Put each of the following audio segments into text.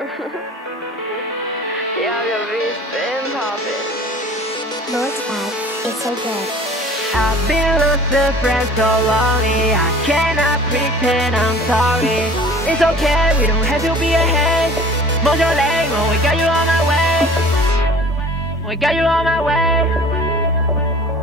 yeah, your bitch been poppin'. Lord's vibe is so good. I've been losing friends so long, I cannot pretend I'm sorry. It's okay, we don't have to be ahead. 먼저 lane, oh, we got you on my way. We got you on my way.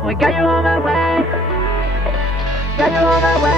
We got you on my way. Got you on my way.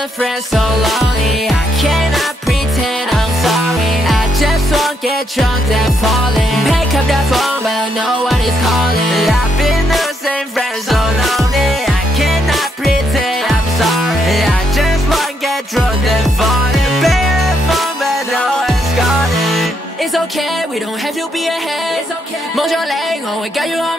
Losing friends so lonely I cannot pretend I'm sorry. I just won't get drunk and falling. Pick up the phone, but no one is calling. I've been losing friends so lonely I cannot pretend I'm sorry. I just won't get drunk and falling. Pick up the phone, but no one's calling. It's okay, we don't have to be ahead. It's okay. 먼저 lane, oh, we got you on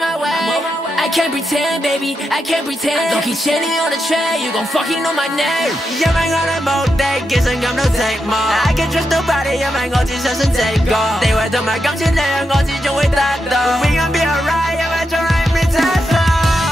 my way. I can't pretend, baby, I can't pretend. Don't keep chanting on the train, you gon' fucking know my name. Yeah, man, on a mode, they get some gum, no take more. I can trust nobody, yeah, man, 我只相信这个。你會同埋感情那樣，我始終會得到。We gon' be alright, yeah, 我從來沒猜錯。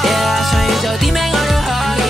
Yeah，所以就點樣我都可以。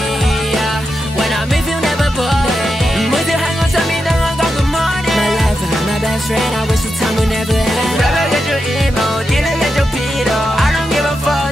Yeah, When I'm with you, never boring. 每次喺我身邊等我講 good morning. My life and my best friend, I wish the time would never end. Rapper get you emo, dealer get you pedo.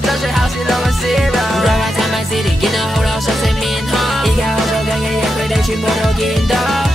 就算考试攞个 zero。Right by my city，见到好多熟悉面孔，而家好多嘅嘢，佢哋全部都见到。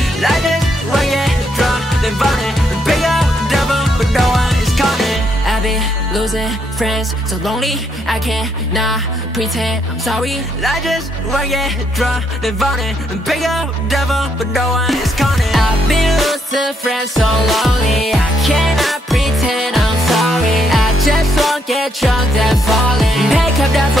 Losing friends, so lonely, I cannot pretend I'm sorry. Like this, when you drunk, then funny, pick up phone, but no one is calling. I've been losing friends so lonely, I cannot pretend I'm sorry. I just won't get drunk and falling. Pick up the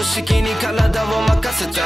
常識に体を任せた。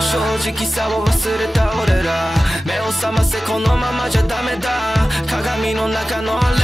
正直さを忘れた俺ら。目を覚ませこのままじゃダメだ。鏡の中のあ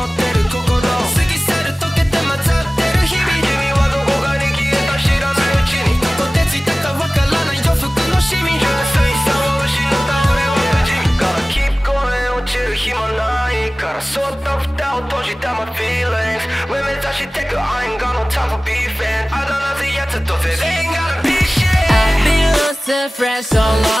she down my feelings. Women thought she take her, I ain't got no time for beefing. I don't know the answer, entonces ain't gotta be shit. I've been lost, a friend so long